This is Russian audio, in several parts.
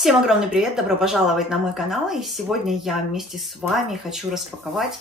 Всем огромный привет, добро пожаловать на мой канал. И сегодня я вместе с вами хочу распаковать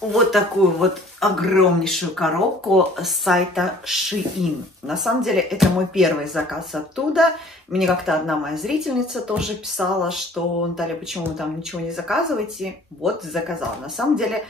вот такую вот огромнейшую коробку с сайта Shein. На самом деле это мой первый заказ оттуда. Мне как-то одна моя зрительница тоже писала, что Наталья, почему вы там ничего не заказываете? Вот заказала. На самом деле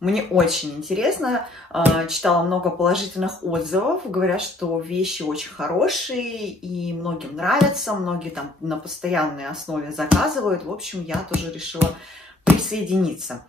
мне очень интересно. А, читала много положительных отзывов. Говорят, что вещи очень хорошие и многим нравятся. Многие там на постоянной основе заказывают. В общем, я тоже решила присоединиться.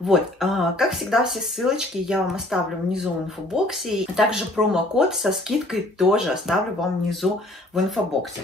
Вот, а, как всегда, все ссылочки я вам оставлю внизу в инфобоксе. Также промокод со скидкой тоже оставлю вам внизу в инфобоксе.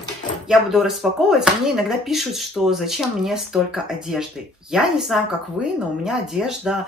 Я буду распаковывать. Мне иногда пишут, что зачем мне столько одежды. Я не знаю, как вы, но у меня одежда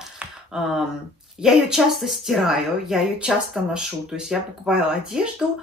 я ее часто стираю, я ее часто ношу. То есть я покупаю одежду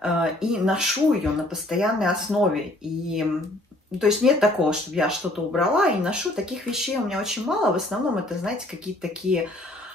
э, и ношу ее на постоянной основе. И то есть нет такого, чтобы я что-то убрала и ношу. Таких вещей у меня очень мало. В основном это, знаете, какие-то такие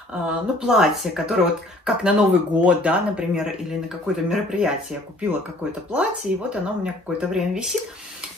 э, ну, платья, которые вот как на Новый год, да, например, или на какое-то мероприятие. Я купила какое-то платье, и вот оно у меня какое-то время висит.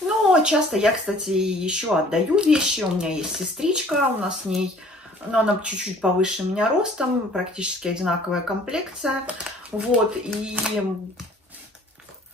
Но часто я, кстати, еще отдаю вещи. У меня есть сестричка, у нас с ней но она чуть-чуть повыше меня ростом, практически одинаковая комплекция, вот, и,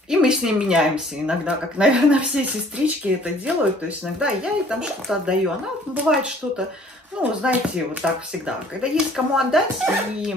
и мы с ней меняемся иногда, как, наверное, все сестрички это делают, то есть иногда я ей там что-то отдаю, она бывает что-то, ну, знаете, вот так всегда, когда есть кому отдать, и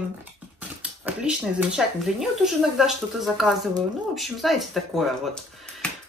отлично и замечательно, для нее тоже иногда что-то заказываю, ну, в общем, знаете, такое вот,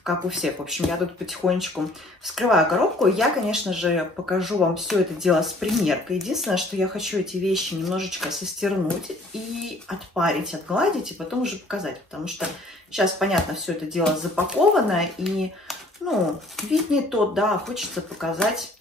как у всех. В общем, я тут потихонечку вскрываю коробку. Я, конечно же, покажу вам все это дело с примеркой. Единственное, что я хочу эти вещи немножечко состернуть и отпарить, отгладить, и потом уже показать. Потому что сейчас, понятно, все это дело запаковано, и, ну, вид не тот, да, хочется показать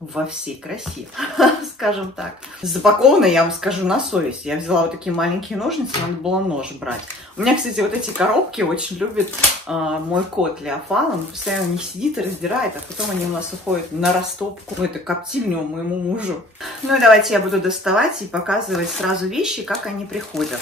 во всей красе, скажем так. Запаковано, я вам скажу, на совесть. Я взяла вот такие маленькие ножницы, надо было нож брать. У меня, кстати, вот эти коробки очень любит э, мой кот Леофан. Он постоянно не сидит и раздирает, а потом они у нас уходят на растопку. Ну, это коптильню моему мужу. Ну и давайте я буду доставать и показывать сразу вещи, как они приходят.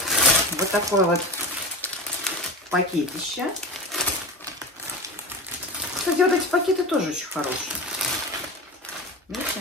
Вот такое вот пакетище. Кстати, вот эти пакеты тоже очень хорошие. Видите?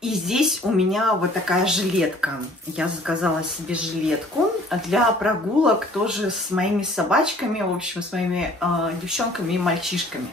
И здесь у меня вот такая жилетка. Я заказала себе жилетку для прогулок тоже с моими собачками, в общем, с моими э, девчонками и мальчишками.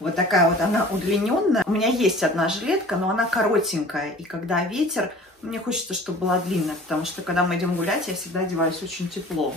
Вот такая вот она удлиненная. У меня есть одна жилетка, но она коротенькая. И когда ветер, мне хочется, чтобы была длинная, потому что когда мы идем гулять, я всегда одеваюсь очень тепло.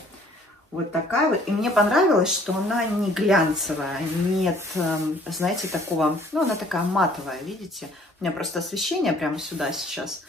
Вот такая вот. И мне понравилось, что она не глянцевая, нет, эм, знаете, такого, ну, она такая матовая, видите? У меня просто освещение прямо сюда сейчас.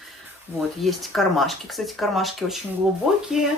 Вот, есть кармашки. Кстати, кармашки очень глубокие.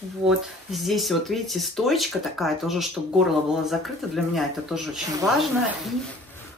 Вот, здесь вот, видите, стоечка такая тоже, чтобы горло было закрыто. Для меня это тоже очень важно. И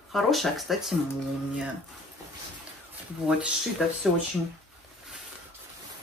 хорошая, кстати, молния. Вот, сшито все очень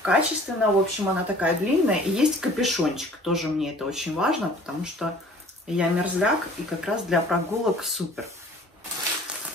качественно. В общем, она такая длинная. И есть капюшончик. Тоже мне это очень важно, потому что я мерзляк. И как раз для прогулок супер.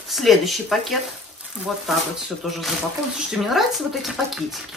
Следующий пакет. Вот так вот все тоже запаковано. Слушайте, мне нравятся вот эти пакетики.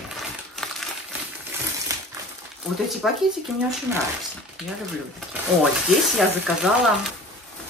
Вот эти пакетики мне очень нравятся. Я люблю. О, здесь я заказала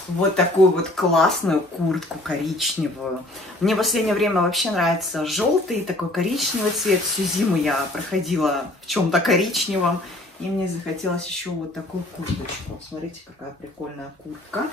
вот такую вот классную куртку коричневую. Мне в последнее время вообще нравится желтый, такой коричневый цвет. Всю зиму я проходила в чем-то коричневом. И мне захотелось еще вот такую курточку. Смотрите, какая прикольная куртка.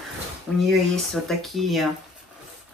У нее есть вот такие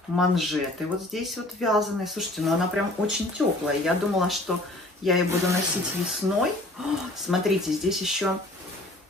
манжеты. Вот здесь вот вязаные. Слушайте, ну она прям очень теплая. Я думала, что я ее буду носить весной. Смотрите, здесь еще,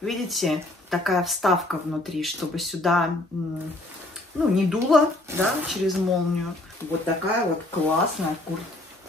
видите, такая вставка внутри, чтобы сюда, ну, не дуло, да, через молнию. Вот такая вот классная кур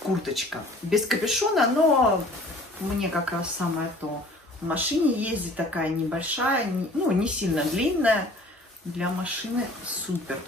курточка. Без капюшона, но мне как раз самое то. В машине ездит такая небольшая, не, ну, не сильно длинная. Для машины супер.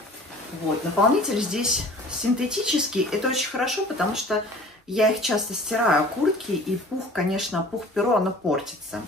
Вот, наполнитель здесь синтетический. Это очень хорошо, потому что я их часто стираю, куртки, и пух, конечно, пух-перо, оно портится.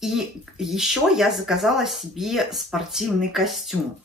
И еще я заказала себе спортивный костюм.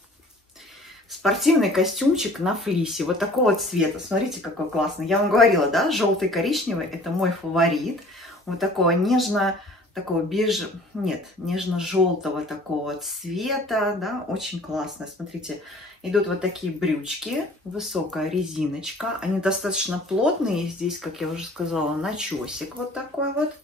Спортивный костюмчик на флисе, вот такого цвета. Смотрите, какой классный. Я вам говорила, да, желтый коричневый, это мой фаворит. Вот такого нежно такого беж... Нет, нежно-желтого такого цвета, да, очень классно. Смотрите, идут вот такие брючки, высокая резиночка. Они достаточно плотные. Здесь, как я уже сказала, начесик вот такой вот.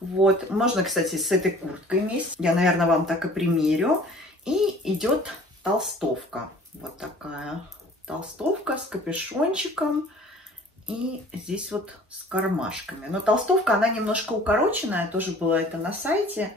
Вот, можно, кстати, с этой курткой вместе. Я, наверное, вам так и примерю. И идет толстовка. Вот такая толстовка с капюшончиком. И здесь вот с кармашками. Но толстовка, она немножко укороченная. Тоже было это на сайте.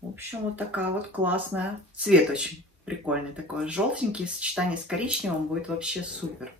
В общем, вот такая вот классная. Цвет очень прикольный такой, желтенький. Сочетание с коричневым будет вообще супер.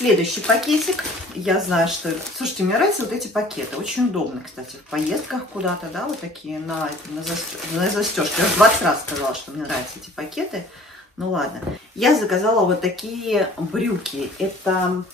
Следующий пакетик. Я знаю, что... Слушайте, мне нравятся вот эти пакеты. Очень удобно, кстати, в поездках куда-то, да, вот такие на, на, застежке. на застежке. Я уже 20 раз сказала, что мне нравятся эти пакеты. Ну ладно. Я заказала вот такие брюки. Это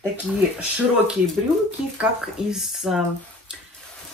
такие широкие брюки, как из э,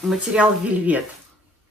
материал вельвет.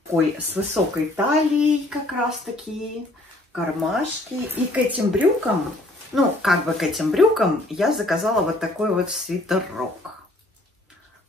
Такой с высокой талией как раз такие кармашки. И к этим брюкам ну, как бы к этим брюкам я заказала вот такой вот свитерок.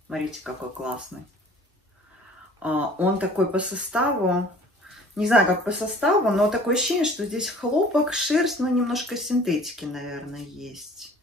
Смотрите, какой классный. А, он такой по составу, не знаю, как по составу, но такое ощущение, что здесь хлопок, шерсть, но немножко синтетики, наверное, есть.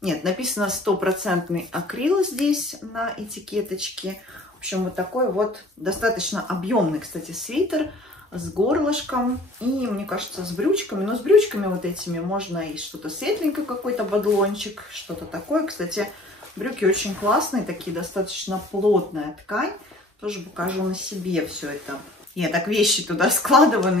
Нет, написано стопроцентный акрил здесь на этикеточке. В общем, вот такой вот достаточно объемный, кстати, свитер с горлышком и, мне кажется, с брючками. Но с брючками вот этими можно и что-то светленькое, какой-то бадлончик, что-то такое. Кстати, брюки очень классные, такие достаточно плотная ткань. Тоже покажу на себе все это. Я так вещи туда складываю, но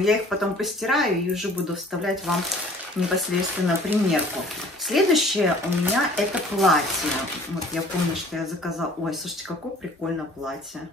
я их потом постираю и уже буду вставлять вам непосредственно примерку. Следующее у меня это платье. Вот я помню, что я заказала... Ой, слушайте, какое прикольное платье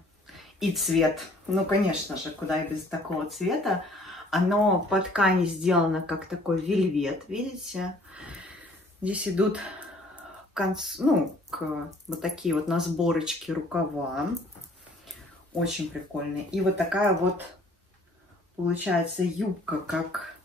и цвет. Ну, конечно же, куда и без такого цвета. Оно по ткани сделано как такой вельвет, видите? Здесь идут конц... ну, к... вот такие вот на сборочке рукава. Очень прикольные. И вот такая вот получается юбка, как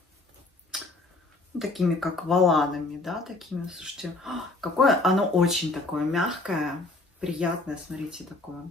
ну, такими как валанами, да, такими, слушайте, какое оно очень такое мягкое, приятное, смотрите, такое.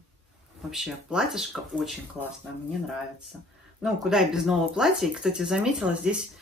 Вообще, платьишко очень классное, мне нравится. Ну, куда я без нового платья. И, кстати, заметила, здесь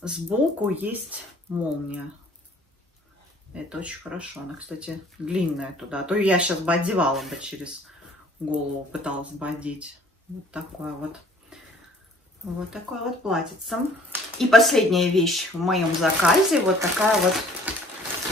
сбоку есть молния. Это очень хорошо. Она, кстати, длинная туда. А то я сейчас бы одевала бы через голову, пыталась бы одеть. Вот такое вот. Вот такое вот платьице. И последняя вещь в моем заказе. Вот такая вот.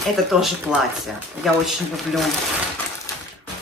Это тоже платье. Я очень люблю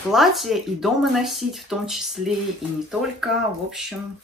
платье и дома носить в том числе, и не только. В общем,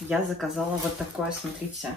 я заказала вот такое, смотрите.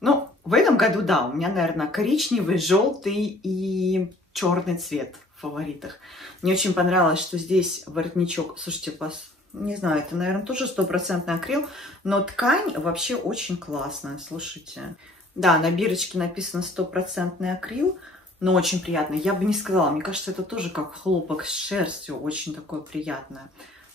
Ну, в этом году, да, у меня, наверное, коричневый, желтый и черный цвет в фаворитах. Мне очень понравилось, что здесь воротничок, слушайте, пос... не знаю, это, наверное, тоже стопроцентный акрил, но ткань вообще очень классная, слушайте. Да, на бирочке написано стопроцентный акрил, но очень приятно. Я бы не сказала, мне кажется, это тоже как хлопок с шерстью, очень такое приятное. В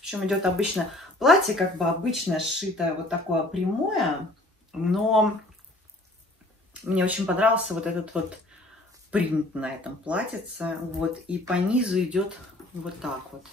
общем, идет обычно платье, как бы обычное, сшитое вот такое прямое, но мне очень понравился вот этот вот принт на этом платьице, вот, и по низу идет вот так вот.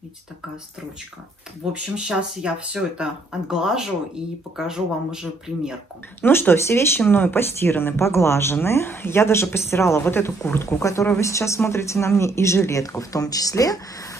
Видите, такая строчка. В общем, сейчас я все это отглажу и покажу вам уже примерку. Ну что, все вещи мною постираны, поглажены. Я даже постирала вот эту куртку, которую вы сейчас смотрите на мне, и жилетку в том числе.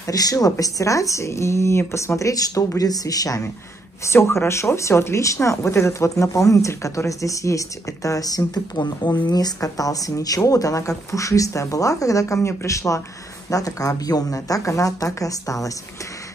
Решила постирать и посмотреть, что будет с вещами. Все хорошо, все отлично. Вот этот вот наполнитель, который здесь есть, это синтепон, он не скатался, ничего. Вот она как пушистая была, когда ко мне пришла да, такая объемная, так она так и осталась.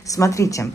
Смотрите,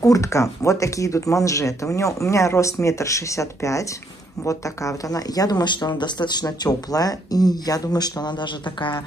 куртка, вот такие идут манжеты. У, нее, у меня рост метр шестьдесят пять. Вот такая вот она. Я думаю, что она достаточно теплая. И я думаю, что она даже такая,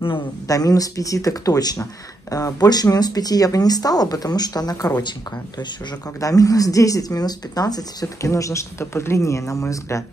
ну, до минус 5 так точно. Э, больше минус 5 я бы не стала, потому что она коротенькая. То есть уже когда минус 10, минус 15, все-таки нужно что-то подлиннее, на мой взгляд.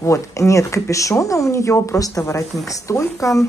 Вот, нет капюшона у нее, просто воротник стойка.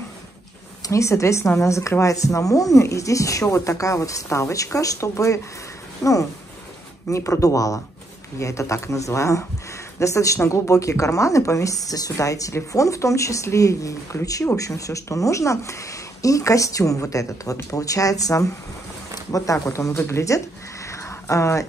И, соответственно, она закрывается на молнию. И здесь еще вот такая вот вставочка, чтобы, ну, не продувала. Я это так называю. Достаточно глубокие карманы. Поместится сюда и телефон в том числе, и ключи, в общем, все, что нужно. И костюм вот этот вот. Получается, Вот так вот он выглядит. А,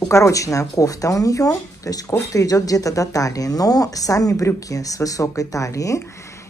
укороченная кофта у нее, то есть кофта идет где-то до талии, но сами брюки с высокой талией.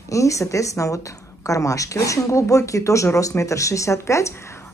И, соответственно, вот кармашки очень глубокие, тоже рост метр шестьдесят пять.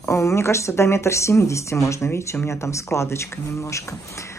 Э, мне кажется, до метр семидесяти можно, видите, у меня там складочка немножко.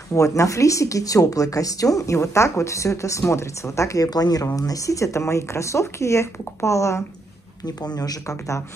Вот, на флисике теплый костюм, и вот так вот все это смотрится. Вот так я и планировала носить. Это мои кроссовки, я их покупала, не помню уже когда,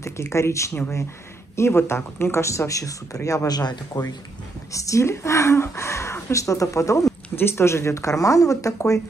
такие коричневые. И вот так вот, мне кажется, вообще супер. Я обожаю такой стиль, что-то подобное. Здесь тоже идет карман вот такой.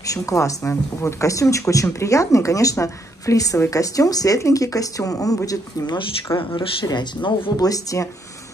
В общем, классно. Вот, костюмчик очень приятный. Конечно, флисовый костюм, светленький костюм, он будет немножечко расширять. Но в области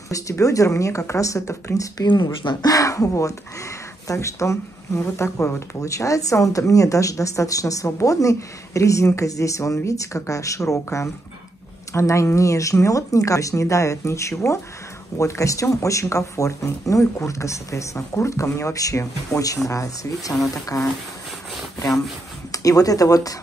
области бедер мне как раз это, в принципе, и нужно. вот. Так что вот такой вот получается. Он мне даже достаточно свободный. Резинка здесь, вон, видите, какая широкая. Она не жмет никак, то есть не давит ничего. Вот, костюм очень комфортный. Ну и куртка, соответственно. Куртка мне вообще очень нравится. Видите, она такая прям... И вот эта вот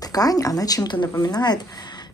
ткань, она чем-то напоминает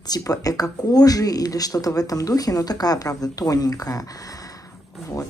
типа эко-кожи или что-то в этом духе, но такая, правда, тоненькая. Вот.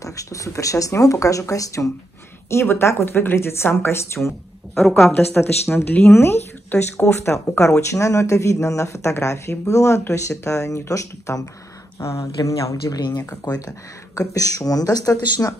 Так что супер. Сейчас сниму, покажу костюм. И вот так вот выглядит сам костюм. Рукав достаточно длинный, то есть кофта укороченная, но это видно на фотографии было. То есть это не то, что там для меня удивление какое-то. Капюшон достаточно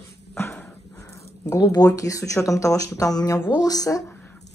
глубокий, с учетом того, что там у меня волосы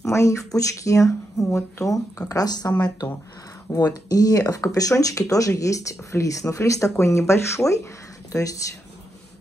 мои в пучке. Вот то, как раз самое то. Вот. И в капюшончике тоже есть флис. Но флис такой небольшой. То есть,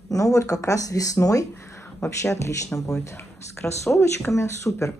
ну вот как раз весной вообще отлично будет. С кроссовочками. Супер.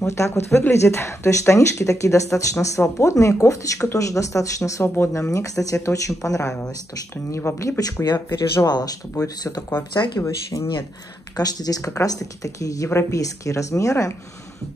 Вот так вот выглядит. То есть штанишки такие достаточно свободные. Кофточка тоже достаточно свободная. Мне, кстати, это очень понравилось. То, что не в облипочку. Я переживала, что будет все такое обтягивающее. Нет. Кажется, здесь как раз-таки такие европейские размеры.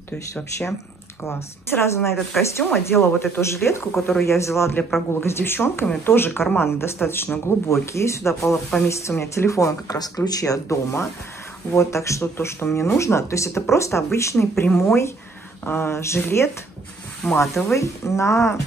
То есть вообще Класс. Сразу на этот костюм одела вот эту жилетку, которую я взяла для прогулок с девчонками. Тоже карманы достаточно глубокие. Сюда поместится у меня телефон, как раз ключи от дома. Вот, так что то, что мне нужно. То есть это просто обычный прямой э, жилет матовый на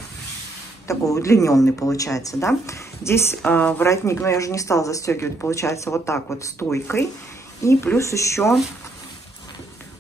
такой удлиненный получается, да. Здесь э, воротник, но я уже не стала застегивать, получается вот так вот стойкой. И плюс еще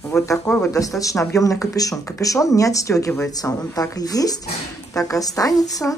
вот такой вот достаточно объемный капюшон. Капюшон не отстегивается, он так и есть, так и останется.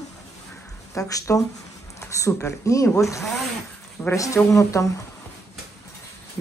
Так что супер. И вот в расстегнутом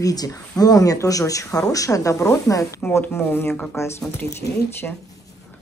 виде. Молния тоже очень хорошая, добротная. Вот молния какая, смотрите, видите?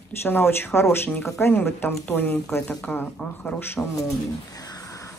То есть она очень хорошая, не какая-нибудь там тоненькая такая, а хорошая молния.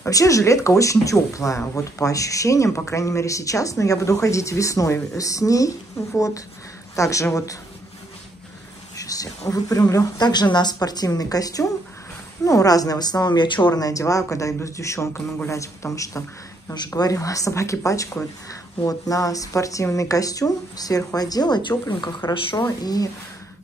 Вообще жилетка очень теплая, вот по ощущениям, по крайней мере сейчас. Но я буду ходить весной с ней, вот. Также вот, сейчас я выпрямлю. Также на спортивный костюм. Ну, разные. В основном я черный одеваю, когда иду с девчонками гулять, потому что, я уже говорила, собаки пачкают. Вот, на спортивный костюм сверху одела, тепленько, хорошо, и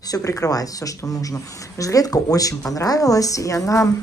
все прикрывает, все, что нужно. Жилетка очень понравилась, и она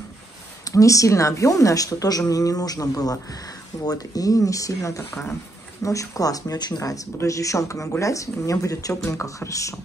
не сильно объемная, что тоже мне не нужно было. Вот, и не сильно такая ну, в общем, класс, мне очень нравится. Буду с девчонками гулять, и мне будет тепленько, хорошо.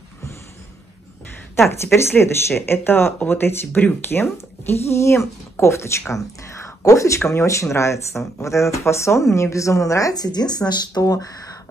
Так, теперь следующее. Это вот эти брюки и кофточка. Кофточка мне очень нравится. Вот этот фасон мне безумно нравится. Единственное, что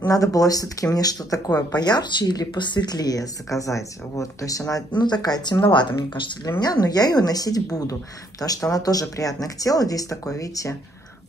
надо было все-таки мне что-то такое поярче или посветлее заказать. Вот, то есть она, ну, такая темновата, мне кажется, для меня, но я ее носить буду, потому что она тоже приятная к телу. Здесь такой, видите,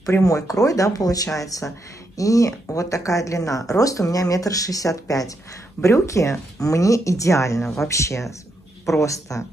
прямой крой, да, получается. И вот такая длина. Рост у меня метр шестьдесят пять. Брюки мне идеально вообще. Просто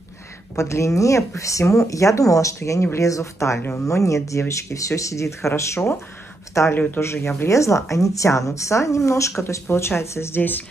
по длине, по всему. Я думала, что я не влезу в талию. Но нет, девочки, все сидит хорошо. В талию тоже я влезла. Они тянутся немножко. То есть получается здесь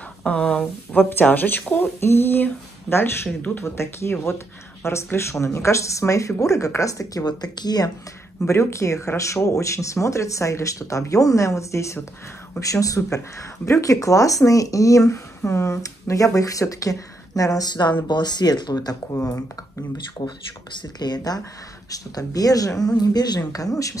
э, в обтяжечку. И дальше идут вот такие вот расклешенные. Мне кажется, с моей фигурой как раз таки вот такие брюки хорошо очень смотрятся или что-то объемное вот здесь вот. В общем, супер. Брюки классные и, ну, я бы их все-таки Наверное, сюда надо было светлую такую, какую-нибудь кофточку посветлее, да? Что-то бежевое, ну не беженькое, ну в общем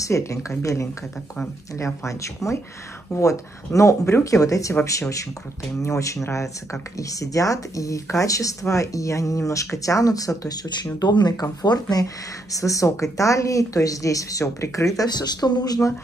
светленькое, беленькое такое, леопанчик мой. Вот, но брюки вот эти вообще очень крутые, мне очень нравится, как и сидят, и качество, и они немножко тянутся, то есть очень удобные, комфортные, с высокой талией, то есть здесь все прикрыто, все, что нужно.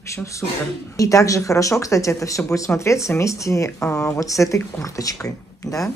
В общем, супер. И также хорошо, кстати, это все будет смотреться вместе а, вот с этой курточкой, да.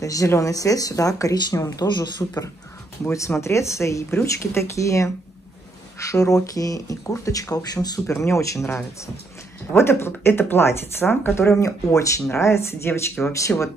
То есть зеленый цвет сюда коричневым тоже супер будет смотреться. И брючки такие широкие, и курточка, в общем, супер. Мне очень нравится. Вот это, это платьице, которое мне очень нравится. Девочки, вообще вот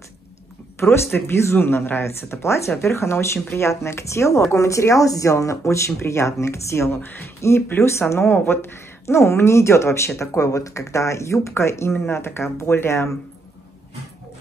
просто безумно нравится это платье. Во-первых, оно очень приятное к телу. Такой материал сделан очень приятный к телу. И плюс оно вот, ну, мне идет вообще такое вот, когда юбка именно такая более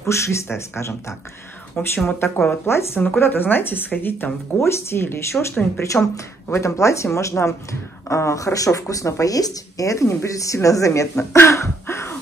пушистая, скажем так. В общем, вот такое вот платье. Ну, куда-то, знаете, сходить там в гости или еще что-нибудь. Причем в этом платье можно э, хорошо, вкусно поесть, и это не будет сильно заметно.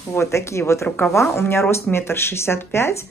Вот такие вот рукава. У меня рост метр шестьдесят пять.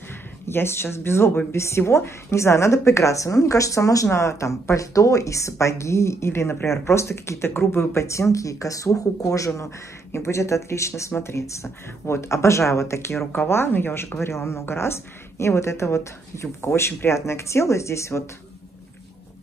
Я сейчас без обуви, без всего. Не знаю, надо поиграться. Ну, мне кажется, можно там пальто и сапоги, или, например, просто какие-то грубые ботинки и косуху кожаную, и будет отлично смотреться. Вот, обожаю вот такие рукава, ну, я уже говорила много раз. И вот эта вот юбка, очень приятная к телу, здесь вот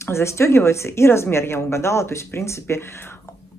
застегивается, и размер я угадала, то есть, в принципе,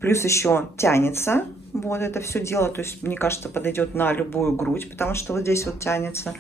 плюс еще тянется, вот это все дело, то есть, мне кажется, подойдет на любую грудь, потому что вот здесь вот тянется.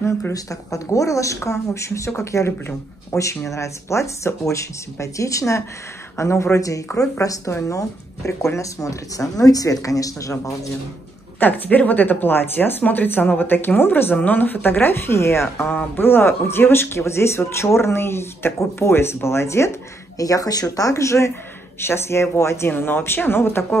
Ну и плюс так под горлышко. В общем, все как я люблю. Очень мне нравится платьице, очень симпатичное. Оно вроде и крой простой, но прикольно смотрится. Ну и цвет, конечно же, обалденный. Так, теперь вот это платье. Смотрится оно вот таким образом, но на фотографии а, было у девушки вот здесь вот черный такой пояс был одет. И я хочу также, сейчас я его одену, но вообще оно вот такое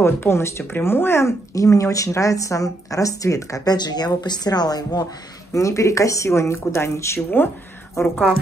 вот полностью прямое. И мне очень нравится расцветка. Опять же, я его постирала, его не перекосила никуда ничего. Рукав,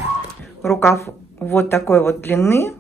рукав вот такой вот длины.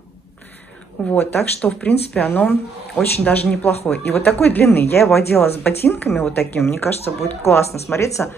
Вот, так что, в принципе, оно очень даже неплохое. И вот такой длины. Я его одела с ботинками вот такими. Мне кажется, будет классно смотреться.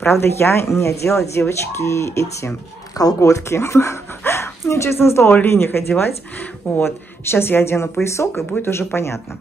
Правда, я не одела, девочки, эти колготки. Мне, честно слово, лень их одевать. Вот. Сейчас я одену поясок, и будет уже понятно.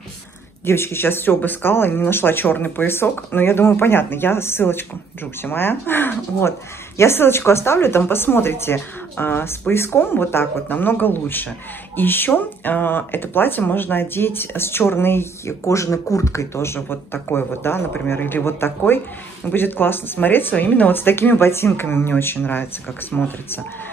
Девочки, сейчас все обыскала, не нашла черный поясок. Но я думаю, понятно, я ссылочку, Джукси моя, вот. Я ссылочку оставлю, там посмотрите. Э, с пояском вот так вот намного лучше. И еще э, это платье можно одеть с черной кожаной курткой тоже. Вот такой вот, да, например, или вот такой. Будет классно смотреться. Именно вот с такими ботинками мне очень нравится, как смотрится.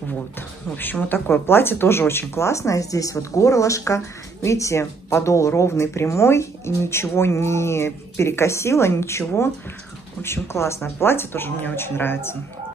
Вот, в общем, вот такое платье тоже очень классное. Здесь вот горлышко, видите, подол ровный, прямой, и ничего не перекосило, ничего. В общем, классное платье, тоже мне очень нравится.